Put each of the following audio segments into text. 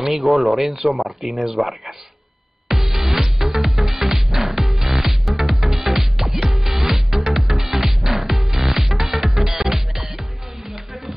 amigo Lorenzo Martínez Vargas.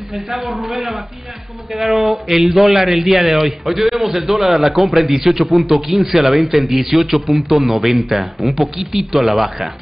centavos Rubén ¿cómo quedaron el dólar el día de hoy? Hoy tenemos el dólar a la compra en 18.15, a la venta en 18.90, un poquitito a la baja.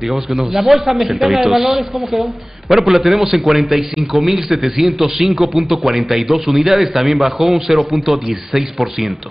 Digamos que unos La bolsa mexicana de valores, ¿cómo quedó? Bueno, pues la tenemos en 45.705.42 unidades, también bajó un 0.16%.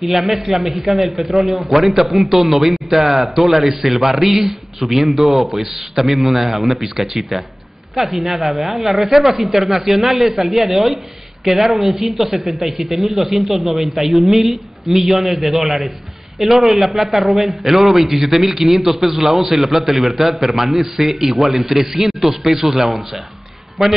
¿Y la mezcla mexicana del petróleo? 40.90 dólares el barril, subiendo pues también una, una pizcachita. Casi nada, ¿verdad? Las reservas internacionales al día de hoy quedaron en 177.291 mil millones de dólares. El oro y la plata, Rubén. El oro 27.500 pesos la onza y la plata Libertad permanece igual en 300 pesos la onza. Bueno,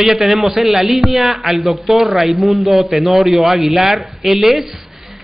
ya tenemos en la línea al doctor Raimundo Tenorio Aguilar. Él es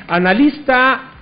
analista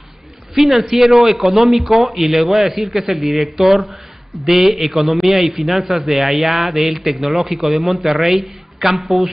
financiero, económico y les voy a decir que es el director de Economía y Finanzas de allá del Tecnológico de Monterrey, Campus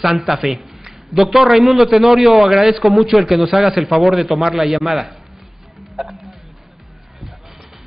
Santa Fe. Doctor Raimundo Tenorio, agradezco mucho el que nos hagas el favor de tomar la llamada.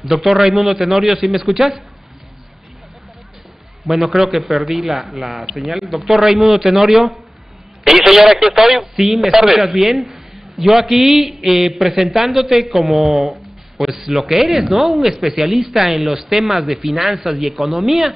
Doctor Raimundo Tenorio, ¿sí me escuchas? Bueno, creo que perdí la, señal. Doctor Raimundo Tenorio. Sí, señor, aquí estoy. Sí, me escuchas bien. Yo aquí eh, presentándote como pues lo que eres, ¿no? Un especialista en los temas de finanzas y economía.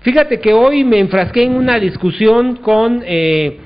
Fíjate que hoy me enfrasqué en una discusión con eh,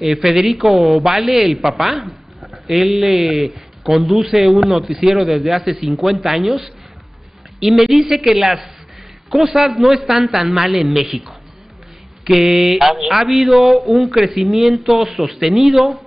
eh, Federico Vale, el papá. Él eh, conduce un noticiero desde hace 50 años y me dice que las cosas no están tan mal en México, que ah, ha habido un crecimiento sostenido,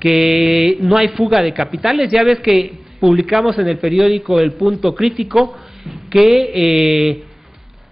que no hay fuga de capitales. Ya ves que publicamos en el periódico El Punto Crítico que eh,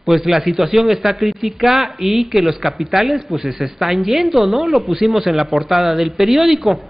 pues la situación está crítica y que los capitales pues se están yendo, ¿no? Lo pusimos en la portada del periódico.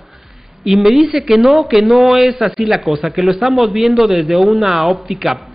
Y me dice que no, que no es así la cosa, que lo estamos viendo desde una óptica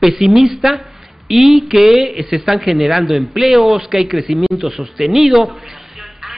pesimista y que se están generando empleos, que hay crecimiento sostenido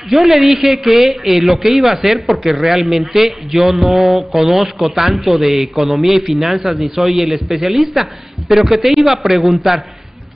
yo le dije que eh, lo que iba a hacer, porque realmente yo no conozco tanto de economía y finanzas ni soy el especialista, pero que te iba a preguntar,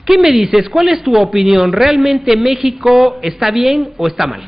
¿qué me dices? ¿Cuál es tu opinión? ¿Realmente México está bien o está mal?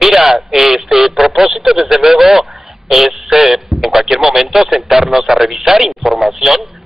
Mira, este el propósito desde luego es eh, en cualquier momento sentarnos a revisar información.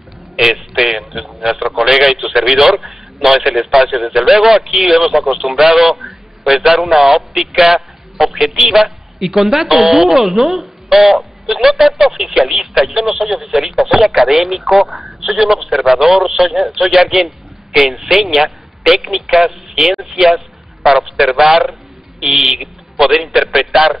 Este, nuestro colega y tu servidor no es el espacio desde luego. Aquí hemos acostumbrado pues dar una óptica objetiva. Y con datos duros, ¿no? No, pues no tanto oficialista, yo no soy oficialista, soy académico, soy un observador, soy, soy alguien que enseña técnicas, ciencias para observar y poder interpretar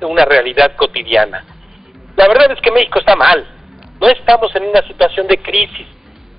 una realidad cotidiana. La verdad es que México está mal, no estamos en una situación de crisis,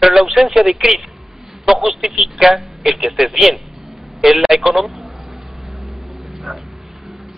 pero la ausencia de crisis no justifica el que estés bien. En la economía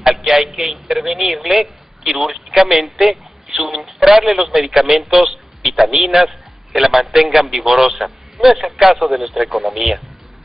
al que hay que intervenirle quirúrgicamente y suministrarle los medicamentos, vitaminas que la mantengan vigorosa. No es el caso de nuestra economía.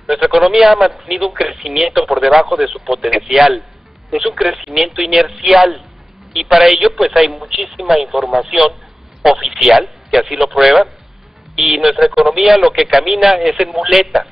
Nuestra economía ha mantenido un crecimiento por debajo de su potencial. Es un crecimiento inercial y para ello pues hay muchísima información oficial que así lo prueba y nuestra economía lo que camina es en muletas,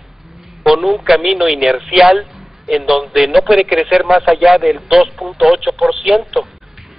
con un camino inercial en donde no puede crecer más allá del 2.8%,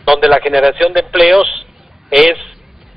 donde la generación de empleos es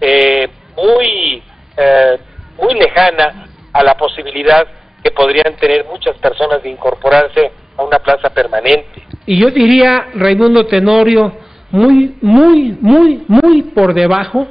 eh, muy, eh, muy lejana a la posibilidad que podrían tener muchas personas de incorporarse a una plaza permanente. Y yo diría, Raimundo Tenorio, muy, muy, muy, muy por debajo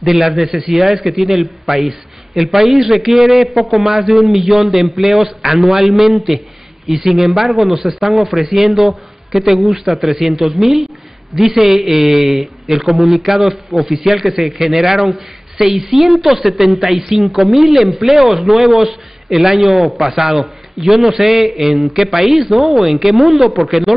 de las necesidades que tiene el país. El país requiere poco más de un millón de empleos anualmente y sin embargo nos están ofreciendo, ¿qué te gusta? 300 mil. Dice eh, el comunicado oficial que se generaron 675 mil empleos nuevos el año pasado. Yo no sé en qué país, ¿no? O en qué mundo, porque no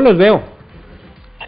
los veo.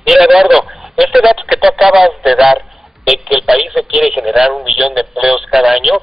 Mira, Eduardo, este dato que tú acabas de dar, de que el país se quiere generar un millón de empleos cada año,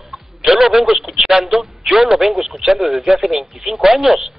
yo lo vengo escuchando, yo lo vengo escuchando desde hace 25 años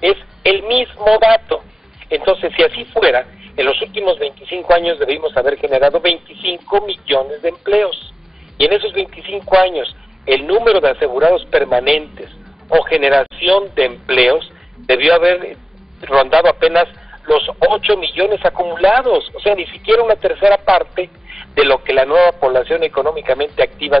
es el mismo dato. Entonces, si así fuera, en los últimos 25 años debimos haber generado 25 millones de empleos. Y en esos 25 años, el número de asegurados permanentes o generación de empleos debió haber rondado apenas los 8 millones acumulados, o sea, ni siquiera una tercera parte de lo que la nueva población económicamente activa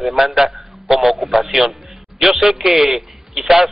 demanda como ocupación. Yo sé que quizás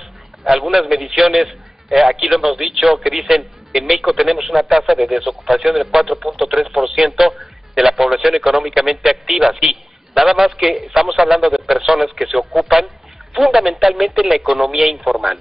algunas mediciones, eh, aquí lo hemos dicho, que dicen que en México tenemos una tasa de desocupación del 4.3% de la población económicamente activa, sí, nada más que estamos hablando de personas que se ocupan fundamentalmente en la economía informal,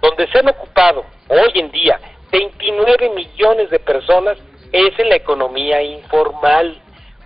donde se han ocupado hoy en día 29 millones de personas es en la economía informal,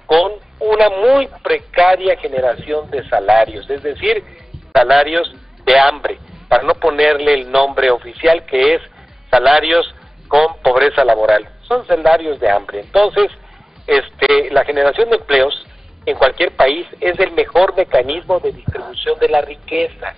con una muy precaria generación de salarios, es decir, salarios de hambre, para no ponerle el nombre oficial que es salarios con pobreza laboral. Son salarios de hambre. Entonces, este, la generación de empleos en cualquier país es el mejor mecanismo de distribución de la riqueza.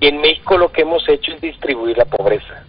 Y en México lo que hemos hecho es distribuir la pobreza.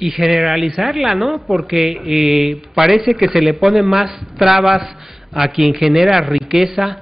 Y generalizarla, ¿no? Porque eh, parece que se le ponen más trabas a quien genera riqueza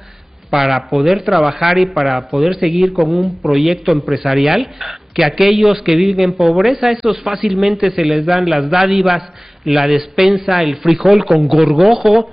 para poder trabajar y para poder seguir con un proyecto empresarial que aquellos que viven en pobreza, esos fácilmente se les dan las dádivas, la despensa, el frijol con gorgojo,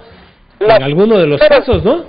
en alguno de los casos, ¿no?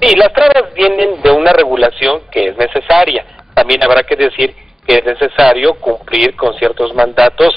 Sí, las trabas vienen de una regulación que es necesaria. También habrá que decir que es necesario cumplir con ciertos mandatos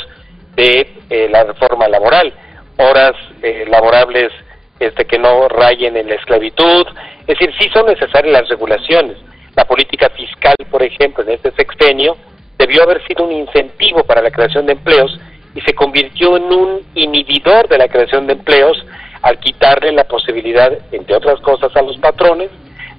de eh, la reforma laboral, horas eh, laborables este, que no rayen en la esclavitud, es decir, sí son necesarias las regulaciones. La política fiscal, por ejemplo, en este sexenio, debió haber sido un incentivo para la creación de empleos y se convirtió en un inhibidor de la creación de empleos al quitarle la posibilidad, entre otras cosas, a los patrones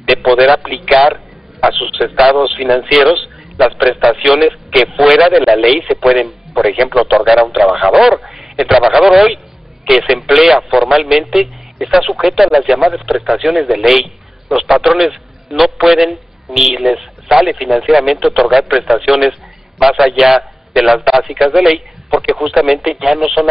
de poder aplicar a sus estados financieros las prestaciones que fuera de la ley se pueden, por ejemplo, otorgar a un trabajador. El trabajador hoy que se emplea formalmente está sujeto a las llamadas prestaciones de ley. Los patrones no pueden ni les sale financieramente otorgar prestaciones más allá de las básicas de ley porque justamente ya no son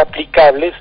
aplicables,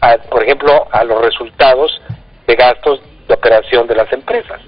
a, por ejemplo, a los resultados de gastos de operación de las empresas.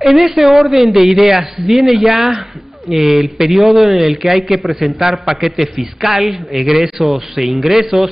En ese orden de ideas, viene ya el periodo en el que hay que presentar paquete fiscal, egresos e ingresos.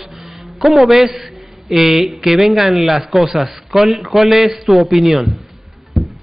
¿Cómo ves eh, que vengan las cosas. ¿Cuál, ¿Cuál es tu opinión?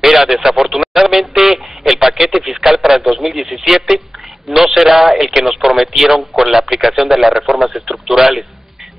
Mira, desafortunadamente el paquete fiscal para el 2017 no será el que nos prometieron con la aplicación de las reformas estructurales.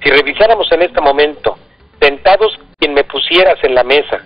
Si revisáramos en este momento, sentados quien me pusieras en la mesa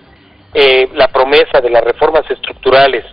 eh, la promesa de las reformas estructurales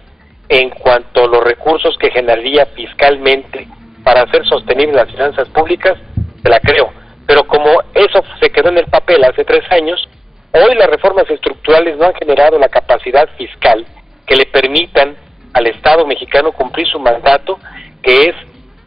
en cuanto a los recursos que generaría fiscalmente para hacer sostenibles las finanzas públicas, te la creo pero como eso se quedó en el papel hace tres años, hoy las reformas estructurales no han generado la capacidad fiscal que le permitan al Estado mexicano cumplir su mandato, que es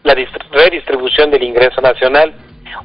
la redistribución del ingreso nacional.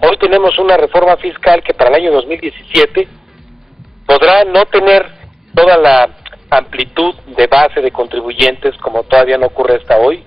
Hoy tenemos una reforma fiscal que para el año 2017 podrá no tener toda la amplitud de base de contribuyentes como todavía no ocurre hasta hoy,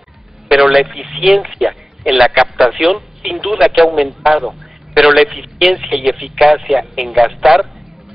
pero la eficiencia en la captación sin duda que ha aumentado pero la eficiencia y eficacia en gastar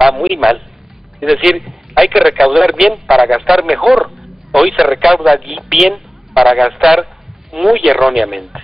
va muy mal. Es decir, hay que recaudar bien para gastar mejor. Hoy se recauda bien para gastar muy erróneamente.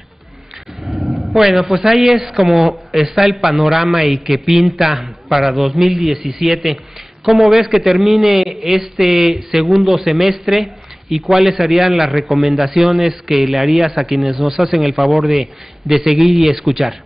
Bueno, pues ahí es como está el panorama y que pinta para 2017. ¿Cómo ves que termine este segundo semestre y cuáles serían las recomendaciones que le harías a quienes nos hacen el favor de, de seguir y escuchar?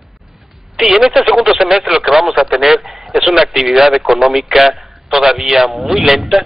Sí, en este segundo semestre lo que vamos a tener es una actividad económica todavía muy lenta,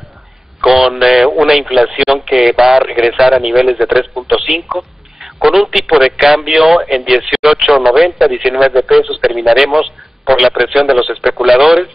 con eh, una inflación que va a regresar a niveles de 3.5, con un tipo de cambio en 18.90, 19 pesos, terminaremos por la presión de los especuladores,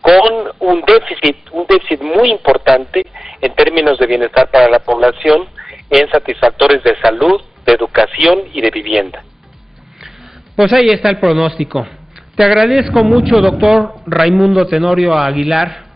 con un déficit, un déficit muy importante en términos de bienestar para la población, en satisfactores de salud, de educación y de vivienda. Pues ahí está el pronóstico. Te agradezco mucho, doctor Raimundo Tenorio Aguilar,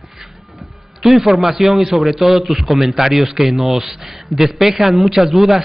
tu información y sobre todo tus comentarios que nos despejan muchas dudas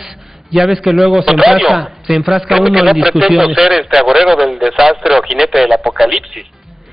Ya ves que luego se enfrasca, se enfrasca uno que en no pretendo discusiones. ser este agorero del desastre o jinete del apocalipsis.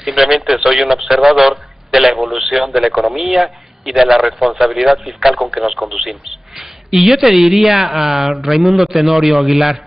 Simplemente soy un observador de la evolución de la economía y de la responsabilidad fiscal con que nos conducimos. Y yo te diría a Raimundo Tenorio Aguilar,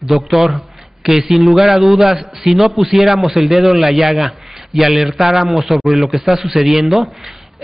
doctor, que sin lugar a dudas, si no pusiéramos el dedo en la llaga y alertáramos sobre lo que está sucediendo,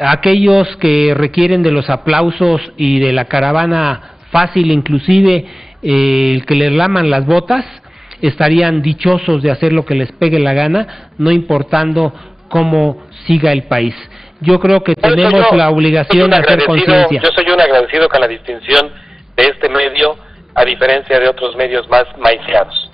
aquellos que requieren de los aplausos y de la caravana fácil, inclusive eh, el que les laman las botas, estarían dichosos de hacer lo que les pegue la gana, no importando cómo siga el país. Yo creo que tenemos yo la obligación de hacer conciencia. Yo soy un agradecido con la distinción de este medio, a diferencia de otros medios más maiciados.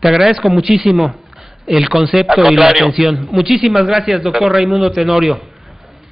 Te agradezco muchísimo el concepto y la atención. Muchísimas gracias, doctor Raimundo Tenorio.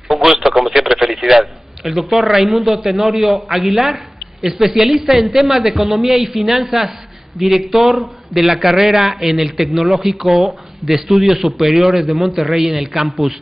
Un gusto, como siempre, felicidades. El doctor Raimundo Tenorio Aguilar, especialista en temas de economía y finanzas, director de la carrera en el Tecnológico de Estudios Superiores de Monterrey en el campus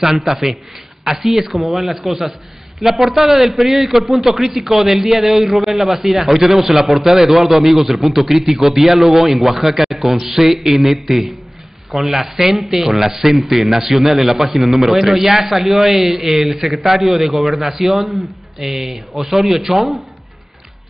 Santa Fe. Así es como van las cosas. La portada del periódico El Punto Crítico del día de hoy, Rubén Labastida. Hoy tenemos en la portada, Eduardo, amigos del Punto Crítico, diálogo en Oaxaca con CNT, Con la CENTE. con la CENTE Nacional en la página número Bueno, 3. ya salió el, el secretario de Gobernación, eh, Osorio Chong,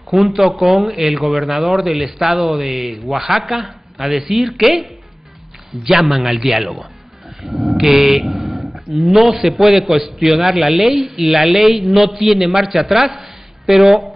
junto con el gobernador del estado de Oaxaca, a decir que llaman al diálogo, que no se puede cuestionar la ley, la ley no tiene marcha atrás, pero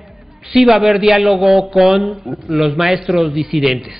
sí va a haber diálogo con los maestros disidentes.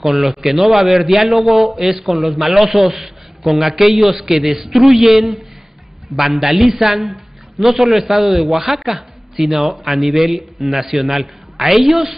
Con los que no va a haber diálogo es con los malosos, con aquellos que destruyen, vandalizan, no solo el estado de Oaxaca, sino a nivel nacional. A ellos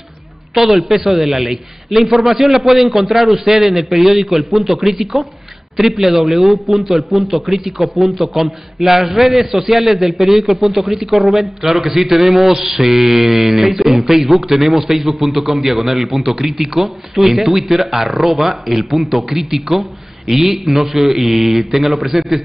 todo el peso de la ley. La información la puede encontrar usted en el periódico El Punto Crítico, www.elpuntocrítico.com. Las redes sociales del periódico El Punto Crítico, Rubén. Claro que sí, tenemos eh, en Facebook. en Facebook, tenemos facebook.com diagonal el punto crítico, Twitter. en Twitter arroba el punto crítico y, no se, y téngalo presente es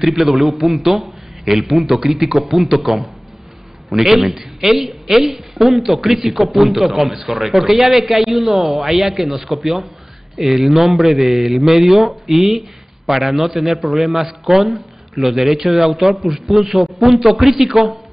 www.elpuntocrítico.com únicamente. El, punto crítico punto com. Es correcto. Porque ya ve que hay uno allá que nos copió el nombre del medio y para no tener problemas con los derechos de autor, pues puso punto crítico.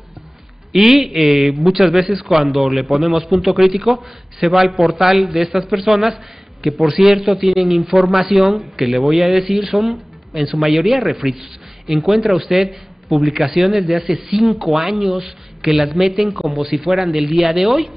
Y eh, muchas veces cuando le ponemos punto crítico, se va al portal de estas personas, que por cierto tienen información que le voy a decir, son en su mayoría refritos. Encuentra usted publicaciones de hace cinco años que las meten como si fueran del día de hoy.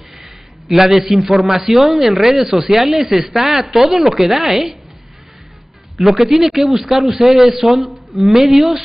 La desinformación en redes sociales está a todo lo que da, ¿eh? Lo que tiene que buscar ustedes son medios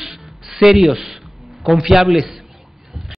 serios, confiables,